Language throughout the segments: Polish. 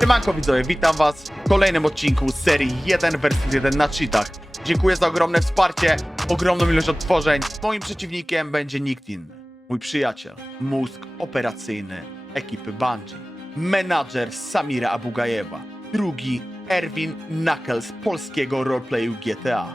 Siemanko widzowie, witam was w kolejnym odcinku serii 1 vs 1 na cheatach. Dziękuję za ogromne wsparcie, ogromną ilość odtworzeń. Moim przeciwnikiem będzie nikt inny. Mój przyjaciel, mózg operacyjny ekipy Bungie. Menadżer Samira Abugajewa. Drugi Erwin Knuckles polskiego roleplayu GTA.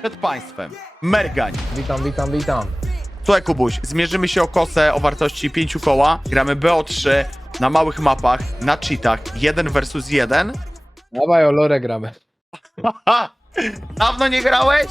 Przed państwem Mergań. Witam, witam, witam. Słuchaj Kubuś, zmierzymy się o kosę o wartości 5 koła. Gramy BO3 na małych mapach, na cheatach, 1 versus 1. Dawaj o lore gramy. Haha! Dawno nie grałeś?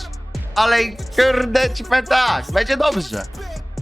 Ale kurde ci powiem tak, będzie dobrze.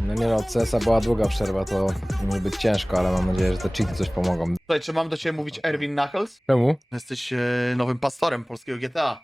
No nie no, od CS-a była długa przerwa, to może być ciężko, ale mam nadzieję, że te cheaty coś pomogą. Słuchaj, czy mam do ciebie mówić Erwin Knuckles? Czemu? Jesteś e, nowym pastorem polskiego GTA.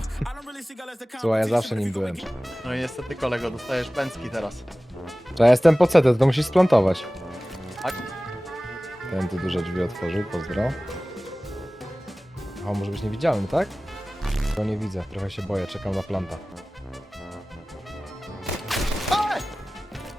Słuchaj, ja zawsze nim byłem. No i niestety kolego, dostajesz pęcki teraz. To ja jestem po CT, to musisz splantować. Tak? Ten tu duże drzwi otworzył, pozdro. O, może być niewidzialny, tak? Go nie widzę, trochę się boję, czekam na planta.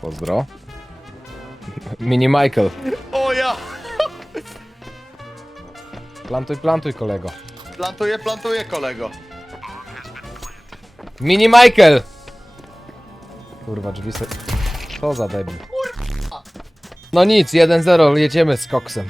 Pozdro. Mini Michael. O ja! Plantuj, plantuj kolego. Plantuję, plantuję kolego. Mini Michael! Kurwa, drzwi se... Co za debil. No nic, 1-0, jedziemy z koksem.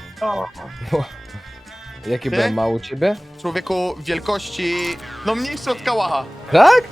Jaki Ty? byłem mały u ciebie? Człowieku wielkości, no mniejszy od kałacha. Tak?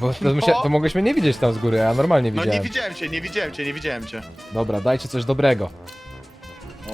Bo to, musia- to mogłeś mnie nie widzieć tam z góry, a ja normalnie No widziałem. nie widziałem cię, nie widziałem cię, nie widziałem cię. Dobra, dajcie coś dobrego.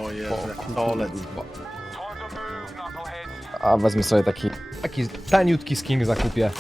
O Jezu, dolec. A wezmę sobie taki, taki taniutki skin zakupię.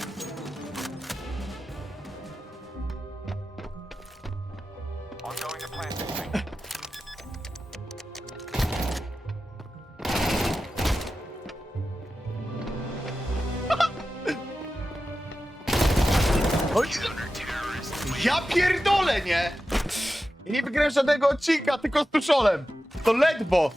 Żadnego odcinka, tylko z tuszolem. To ledwo.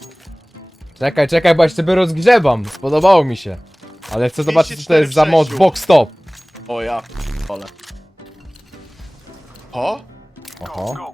Czekaj, czekaj, bo ja ciebie rozgrzewam. Spodobało mi się. Ale chcę zobaczyć, co to jest za mod 54 box stop. O ja pierdolę. O? Oho.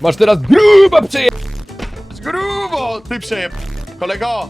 Masz teraz gruba przeje... Z grubo! Ty przejeb... Kolego!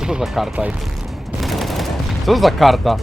Co to za karta? Co to za karta?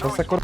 To jest kur...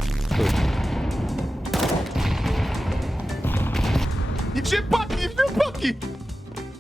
Nie wziąłem paki, wziąłem paki!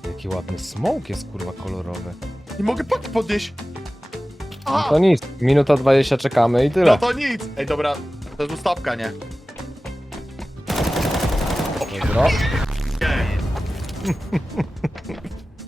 Jaki ładny smoke jest kurwa kolorowy. Nie mogę paki podnieść. Aha! To nic, minuta 20 czekamy i No tyle. to nic. Ej, dobra, to jest ustawka, nie? Pozdro.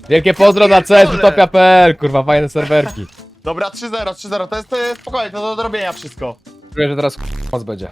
Wielkie pozdro na pierdolę. Utopia.pl, kurwa fajne serwerki. Dobra, 3-0, 3-0, to jest e, spokojnie, to do odrobienia wszystko. Czuję, że teraz moc będzie.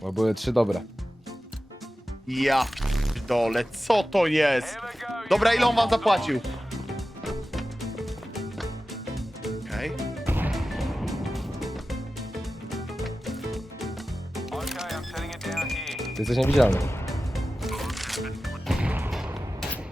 Bo były trzy dobre. Ja dole, co to jest? Dobra, ile on wam zapłacił? Okej. Ty jesteś niewidzialny.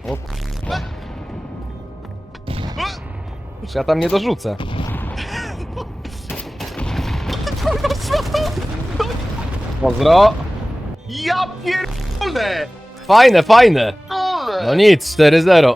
O kurwa. Czy ja tam nie dorzucę? Pozdro. Ja pierdolę! Fajne, fajne. No nic, 4-0.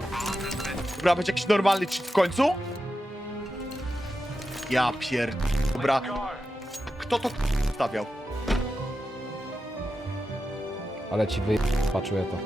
Dobra, będzie jakiś normalny cheat w końcu? Ja pierd... Dobra. Kto to stawiał? Ale ci wy... Paczuję to.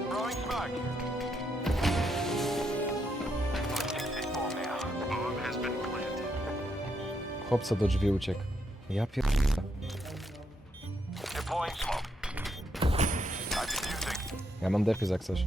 Chłopca do drzwi uciekł. Ja pier... Ja mam defiz jak coś.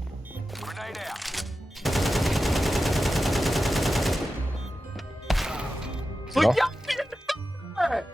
No No. ja pierdolę!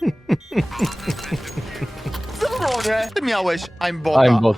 Co nie? Ty miałeś I'm bota. I'm bot.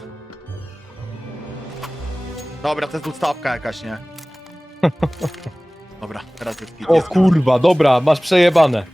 Dobra, to jest ustawka jakaś, nie? Dobra, teraz jest O kurwa, dobra, masz przejebane.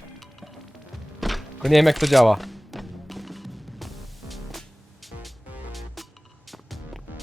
Tylko nie wiem jak to działa.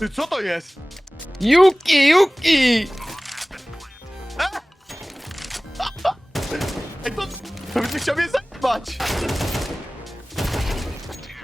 Ty, co to jest? Yuki, Yuki! Ej, to... To będzie chciał mnie zajebać!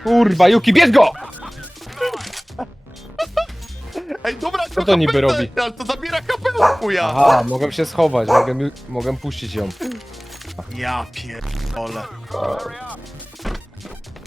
Kurwa, Yuki, bierz go! Ej, dobra, Co to niby robi? Ale to zabiera kapelę, chuja! Aha, mogę się schować, mogę, mogę puścić ją. Ja pierdolę.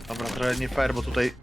Dobra, trochę nie fair, bo tutaj...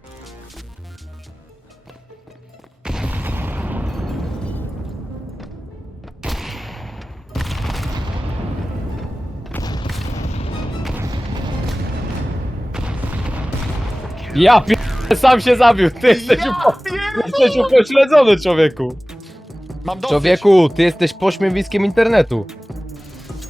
Ja pier... sam się zabił, ty jesteś, Ja upo... jesteś upośledzony, człowieku. Mam dosyć. Człowieku, ty jesteś pośmiewiskiem internetu.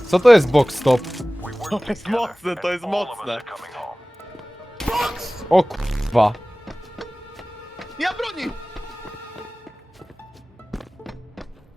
Co to jest box stop? To jest mocne, to jest mocne. O kurwa. Ja broni!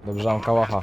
Dobrze, mam kałacha.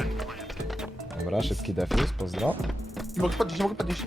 Dobra, szybki defuse, pozdro. Nie mogę podnieść, nie mogę podnieść.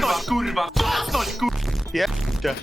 Coś kurwa! Coś kurwa! Jebcie.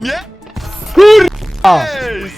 Nie? A, Ej!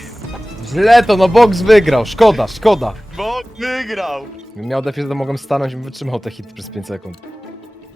źle to, no box wygrał, szkoda, szkoda. Bo wygrał! Gdybym miał defuse, to mogłem stanąć i bym wytrzymał te hity przez 5 sekund.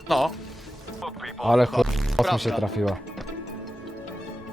No. Ale chuj, mi się prawda. trafiła.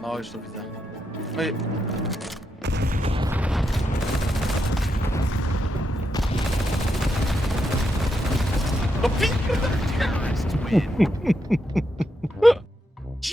No, już to widzę. No i... No pierdolę!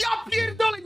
Ja pierdolę!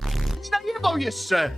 Nie najebał jeszcze!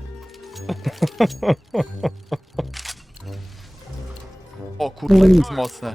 O to jest mocne.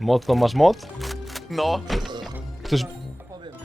Mocno masz moc? No. Ktoś...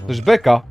Ktoś beka?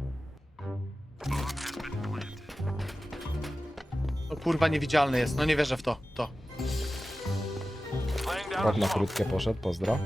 Kurwa, niewidzialny jest. No nie wierzę w to. To. Tak na krótkie poszedł, pozdro.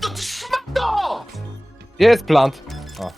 To ty szmato! Jest plant! A,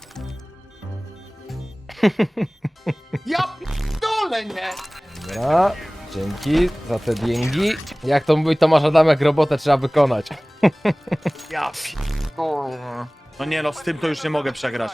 Ja pierdolę, nie! dobra. Dzięki za te dzięki. Jak to mówi Tomasz Adamek, robotę trzeba wykonać. Ja pierdolę. No nie no, z tym to już nie mogę przegrać.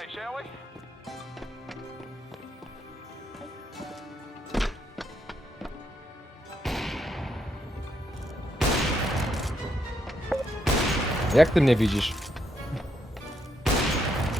Jak ty mnie widzisz?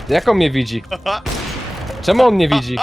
Jak on mnie widzi? Czemu on mnie widzi?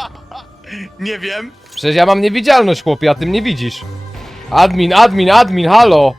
Nie wiem. Przecież ja mam niewidzialność, chłopie, a ty mnie widzisz. Admin, admin, admin, halo!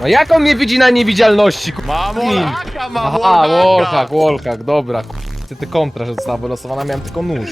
No jak on mnie widzi na niewidzialności, ku... Mam Admin. Olaka, mam Aha, Olaka. wallhack, wallhack, dobra. ku- Ty, ty kontra, że została wylosowana, miałem tylko nóż.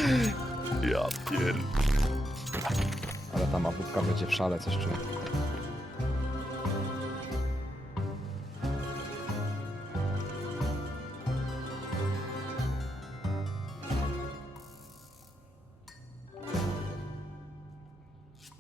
Ja pierd... Ale ta mapówka będzie w szale, coś czuję.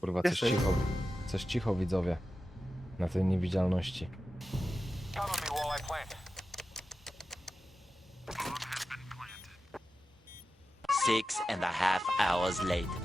Kurwa, coś cicho. Coś cicho, widzowie. Na tej niewidzialności. Six and a half hours later.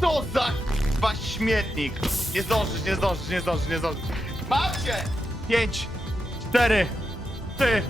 Co za k***wa śmietnik! Nie zdążysz, nie zdążysz, nie zdążysz, nie zdążysz. Mam cię! Pięć, cztery, trzy,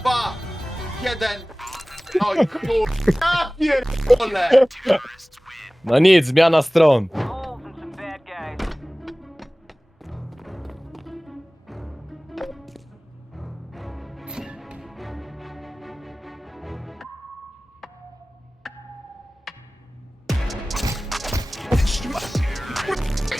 dwa, jeden. No kurwa, pierdolę! No nic, zmiana stron.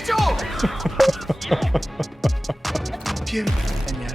Cio! Pierdolenie.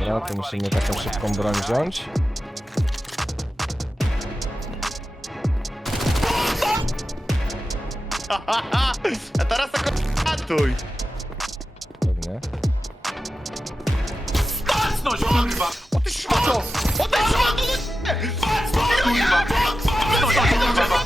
Dobra, to musimy taką szybką broń wziąć. A teraz tylko ratuj. Pewnie. Coś kurwa! O ty szmato! O ty szmato! no nie! Kurwa! Coś kurwa!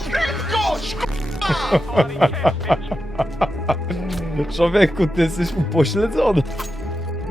Gość, kurwa! Człowieku, ty jesteś upośledzony.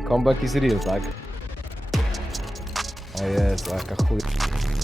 Comeback is real, tak? O Jezu, jaka chuj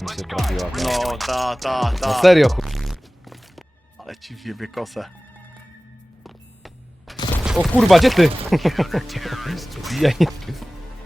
mi się trafiła. ta. No, ta, ta, ta. No serio chuj. Ale ci wjebie kosę. O kurwa, gdzie ty? Jej.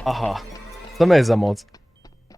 Aha. Co miałeś za moc?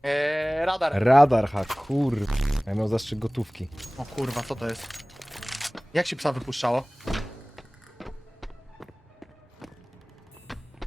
Eee, radar. Radar, ha, kurwa. Ja miał zastrzyk gotówki. O kurwa, co to jest? Jak się psa wypuszczało?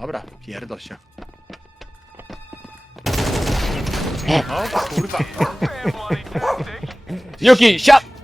Dobra, pierdol się. O, to kurwa. Yuki, siad!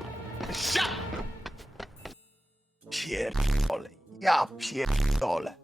Ja pierdolę.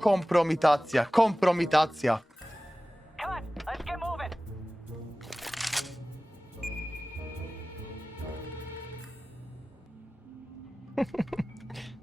Kompromitacja, kompromitacja.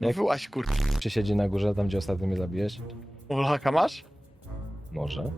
No Jak- wyłaś kurwa. Czy siedzi na górze, tam gdzie ostatnio mnie zabiłeś? Ulaka masz? Może.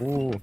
Uuu.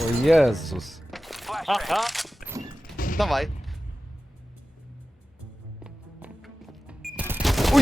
O Jezus. Dawaj.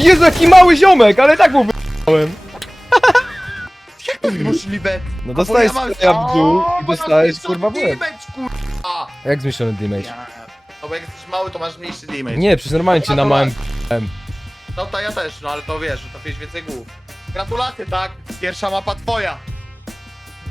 Jezu, jaki mały ziomek, ale tak mu wy***ałem. Jak to jest możliwe? No dostajesz ja mam- w dół O, i bo dostajesz masz kurwa w łeb. damage, kurwa. Jak zmniejszony damage? Ja, No bo jak jesteś mały, to masz mniejszy damage. Nie, przecież normalnie cię na małym No to ja też, no ale to wiesz, że trafiłeś więcej głów. Gratulacje, tak? Pierwsza mapa twoja.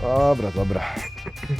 Dobra, dobra.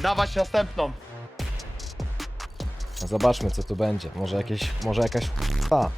Dawać następną. No Zobaczmy co tu będzie. Może jakieś, może jakaś ta.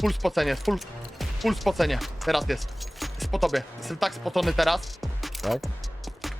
Full spocenie, full, full spocenie. Teraz jest. Jest po tobie. Jestem tak spocony teraz. Tak?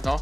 No.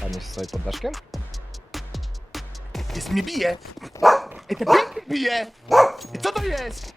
Pan jest stoi pod daszkiem? Jest mnie bije. Ej, ten pięknie bije. I co to jest?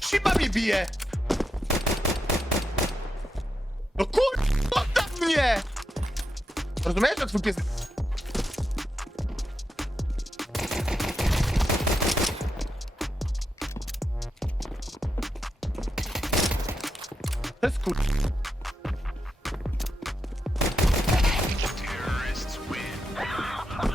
Shiba mnie bije. No kur... Oddaw mnie! Rozumiesz, że twój pies... To jest kur...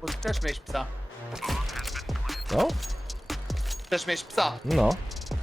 Bo ty też miałeś psa. No? Też miałeś psa. No.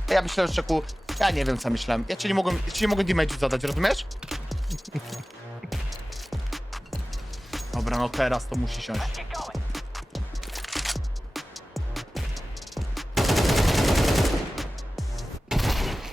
A ja myślałem, że ku... Ja nie wiem, co myślałem. Ja ci nie mogłem, ja ci nie mogłem damage'u zadać, rozumiesz? Dobra, no teraz to musi siąść.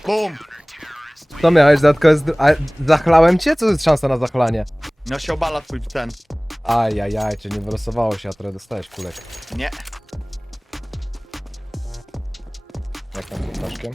Bum! Co miałeś dodatkowe z... A zachlałem cię? Co jest szansa na zachlanie? No się obala twój ten. Ajajaj, czy nie wylosowało się, a trochę dostałeś kulek. Nie. Jak tam pod daszkiem?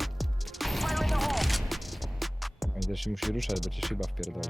Będziesz się musi ruszać, bo cię Shiba wpierdoli.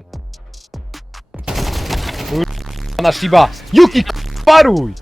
Na Shiba! Yuki, k- paruj!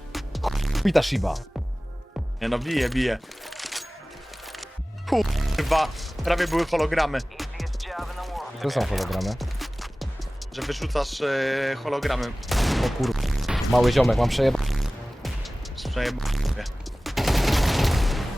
Chuj ta Shiba. Nie no, bije, bije. Kurwa, prawie były hologramy. To są hologramy. Że wyrzucasz yy, hologramy. O kur... Mały ziomek, mam przejeb... Przejeb...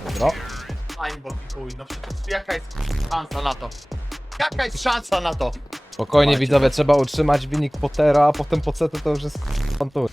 Dobra. Aimbot i chuj, no przecież jaka jest szansa na to? Jaka jest szansa na to? Spokojnie widzowie, trzeba utrzymać wynik Pottera, a potem po CT to już jest kontur.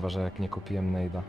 Kurwa, że jak nie kupiłem Nejda.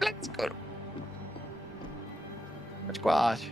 Let's go. Chodź kłaś.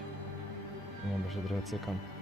Nie, bo się trochę cykam.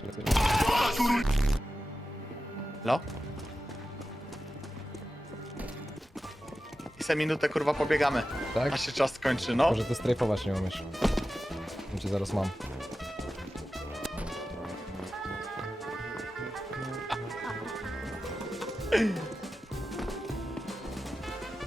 Cześć, lecę. No. I se minutę kurwa pobiegamy. Tak? A się czas skończy, no. Może ty strajfować nie umiesz. Ja cię zaraz mam.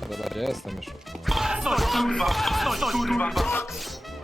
Dobra, gdzie jestem już? Stój, kurwa! Stój, kurwa!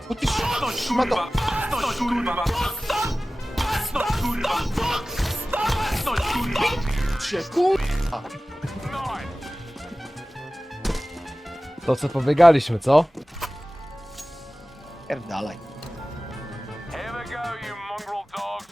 O ty Stój, kurwa! Stój, kurwa! Stój, kurwa! Kurwa! się kurwa. To co pobiegaliśmy, co? Pierdalaj. go, you mongrel dogs.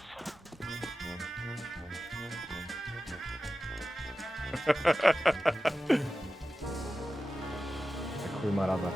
Jak chuj ma radar.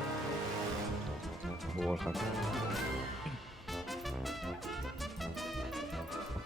Wallhack.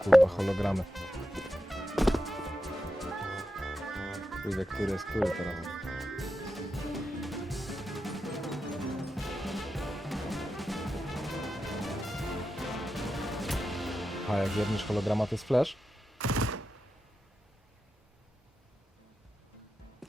Kurwa, hologramy. Wie, który jest który teraz. A jak wiernisz holograma to jest flash?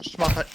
Szmata.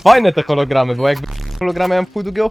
Fajne te hologramy, bo jakby hologramy mają pół długiego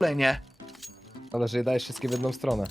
flasha. Olenie. Ale że je dajesz wszystkie w jedną stronę.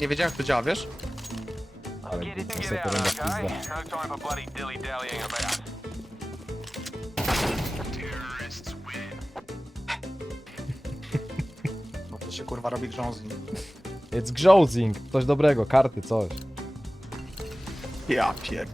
Nie wiedziałem jak to działa, wiesz? Ale Get it niestety together, okay? pizdę. No time for bloody dilly-dallying about. No to się kurwa robi grząznik. It's grozing. Coś dobrego, karty, coś. Ja pier...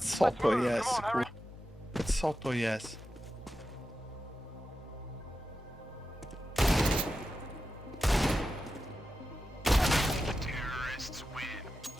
Co to jest, kurwa? Co to jest?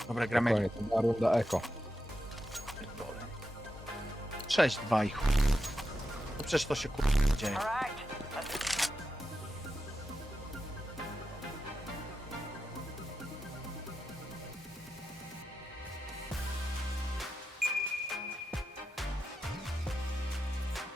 Dobra, gramy. Koniec, to była runda eko. 6, 2 i chuj. No przecież to się kurwa dzieje.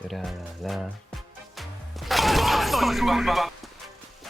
Ra, la.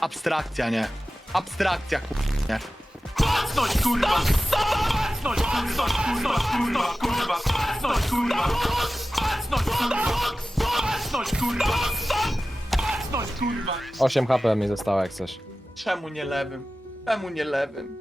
Abstrakcja, nie? Abstrakcja, kurwa, nie? Kurwa! Stoj, kurwa! Stoj, kurwa! Kurwa! Stoj, kurwa! Stoj, kurwa! Stoj, kurwa! Stoj, kurwa! 8 HP mi zostało jak coś. Czemu nie lewym? Czemu nie lewym?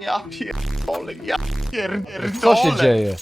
Ja pierdolę, ja pierdolę. Co się dzieje?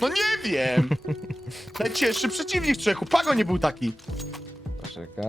No nie wiem! Najcięższy przeciwnik, człowieku. Pago nie był taki. Poczekaj.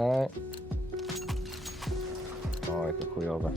Oj, to chujowe.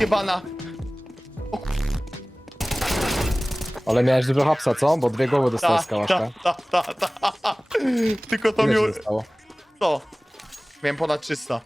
Jebana. Ale miałeś dużo hapsa, co? Bo dwie głowy dostałeś Ta, z kałaszka. ta, ta, ta, ta. Tylko to Ile mi... ci zostało? Co? Miałem ponad 300.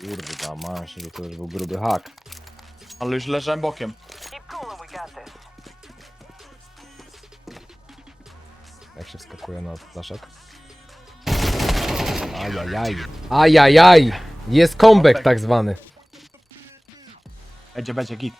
Kurde, masz, że to już był gruby hak. Ale już leżałem bokiem. Jak się wskakuje na daszek? Ajajaj. Ajajaj! Jest comeback tak zwany. Będzie, będzie, git.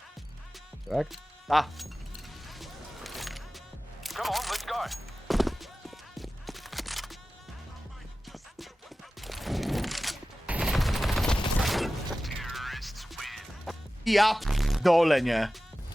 Tak? A, Come on, let's go! ja dole nie.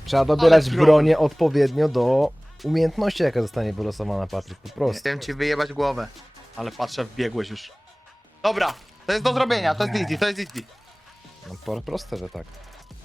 Trzeba dobierać Ale bronię odpowiednio do umiejętności, jaka zostanie wylosowana, Patryk. Po prostu. Chciałem ci wyjebać głowę. Ale patrzę, wbiegłeś już. Dobra, to jest do zrobienia, to jest easy, to jest easy. No, po- proste, że tak.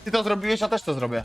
Ty to zrobiłeś, ja też to zrobię.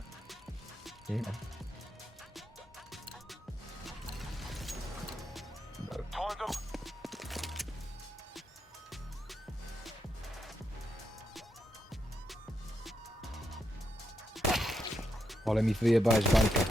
Ale mi wyjebałeś bańkę.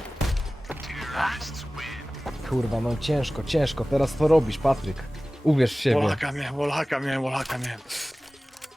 Kurwa, no ciężko, ciężko. Teraz to robisz, Patryk. Uwierz w siebie. Wolaka miałem, wolaka miałem, wolaka miałem.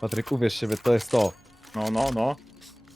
Patryk, uwierz w siebie, to jest to. No, no, no.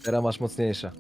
Teraz masz mocniejsze.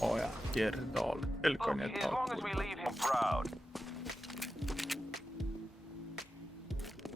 O ja pierdolę, tylko nie Look, as to. long as we leave him proud.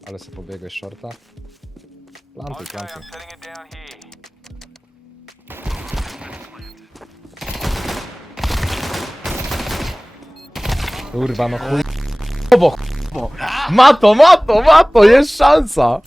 Ale sobie pobiegłeś shorta. Plantuj, Okay, plantuj. I'm setting it down here. Kurwa, no chuj. Obo, chujowo. Ma to, ma to, ma to, jest szansa.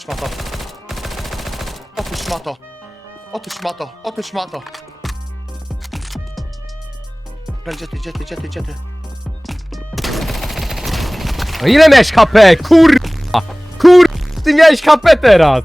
Otóż ma to. Otóż ma to. Otóż ma to, otóż ma to. Dobra, Gdzie ty, gdzie ty, gdzie ty, gdzie ty? No ile miałeś HP? Kurwa! Kurwa! Ty miałeś HP teraz!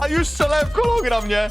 A już strzelałem w kologram, nie?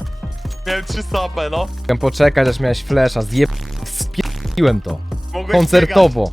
Miałem 300 AP, no. Chciałem poczekać, aż miałeś flasha. Zjeb... Spierdoliłem to. Mogłeś Koncertowo.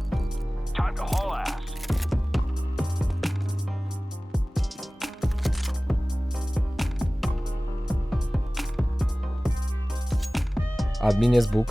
Admin jest Bóg.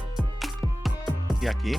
Jaki?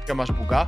Jakie masz buga?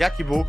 Jaki Bóg?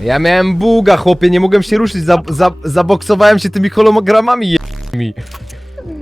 Ja miałem buga, chłopie, nie mogłem się ruszyć, za, za, zaboksowałem się tymi hologramami je***mi.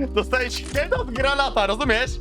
Dostajesz jeden od granata, rozumiesz?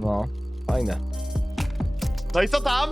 No, fajne. No i co tam?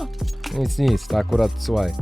Nic, nic, to akurat, słuchaj.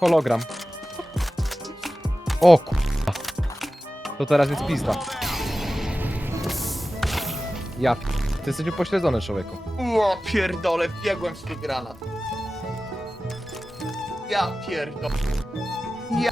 Hologram. O k***a. To teraz jest pizda. Ja. Ty jesteś upośledzony, człowieku. O, pierdolę, wbiegłem w ten granat. Ja pierdolę. Ja...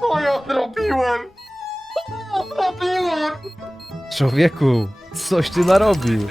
Co ja zrobiłem? Co ja zrobiłem? Człowieku, coś ty narobił.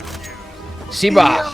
Shiba! Ja...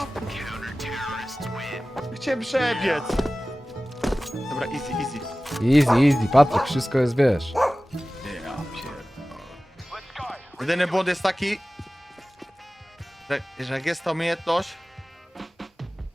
Chciałem przebiec. Dobra, easy, easy. Easy, easy, Patryk, wszystko jest, wiesz. Ja pierdolę. Jedyny błąd jest taki, że, że jak jest ta umiejętność,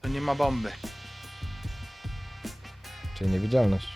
to nie ma bomby. Czyli niewidzialność.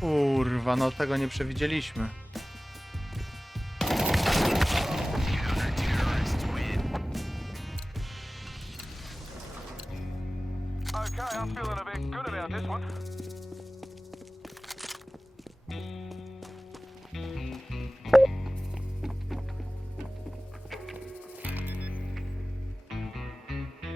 Kurwa, no tego nie przewidzieliśmy.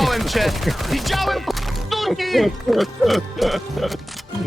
Widziałem cię! Widziałem k***durki!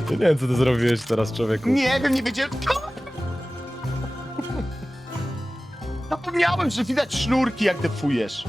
Nie wiem, co ty zrobiłeś teraz, człowieku. Nie wiem, nie wiedziałem. Zapomniałem, że widać sznurki, jak defujesz.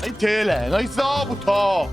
No i tyle, no i znowu to!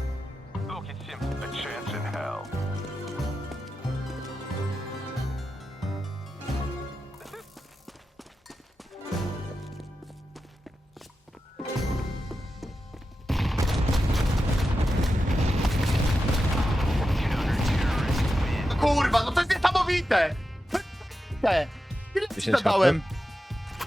10 HP.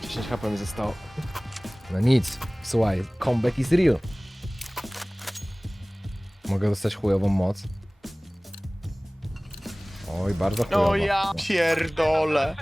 10 HP mi zostało. No nic, słuchaj, comeback is real. Mogę dostać chujową moc. Oj, bardzo chujowa. No ja pierdolę.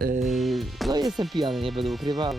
Yy, no jestem pijany, nie będę ukrywał.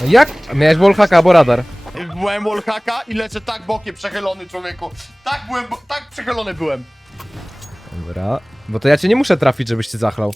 No jak? Miałeś wallhacka albo radar. Byłem wallhacka i lecę tak bokiem przechylony, człowieku. Tak byłem, tak przechylony byłem. Dobra, bo to ja cię nie muszę trafić, żebyś cię zachlał.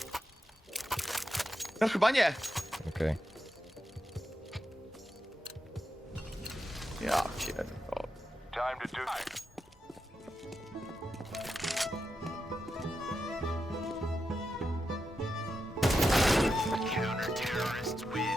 No chyba nie. Okej. Ja pierdolę. Time to do.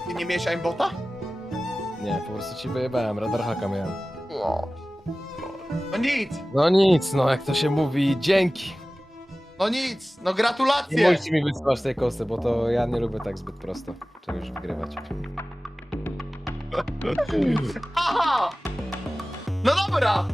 Ty nie miałeś aimbota? Nie, po prostu ci wyjebałem, radar haka miałem. No. No nic, No nic, no jak to się mówi, dzięki. No nic, no Nie gratulacje. musicie mi wysyłać tej kosy, bo to ja nie lubię tak zbyt prosto czegoś wygrywać. Aha! No dobra!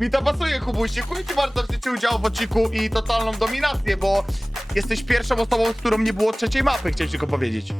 Mi to pasuje, Kubuś. Dziękuję ci bardzo za wzięcie udziału w odcinku i totalną dominację, bo jesteś pierwszą osobą, z którą nie było trzeciej mapy, chciałem tylko powiedzieć.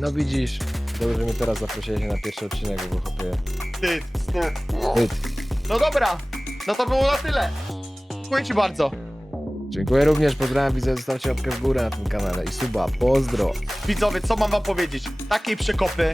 No widzisz, dobrze, że mnie teraz zaprosiłeś na pierwszy odcinek, bo chłopie... Ty, ty. Ty. No dobra, no to było na tyle. Dziękuję ci bardzo. Dziękuję również, pozdrawiam widzę, zostawcie łapkę w górę na tym kanale i suba, pozdro! Widzowie, co mam wam powiedzieć? Takiej przekopy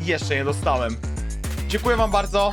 jeszcze nie dostałem. Dziękuję wam bardzo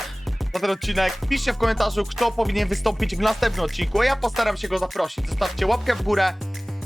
za ten odcinek. Piszcie w komentarzu, kto powinien wystąpić w następnym odcinku, a ja postaram się go zaprosić. Zostawcie łapkę w górę.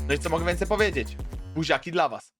No i co mogę więcej powiedzieć? Buziaki dla was.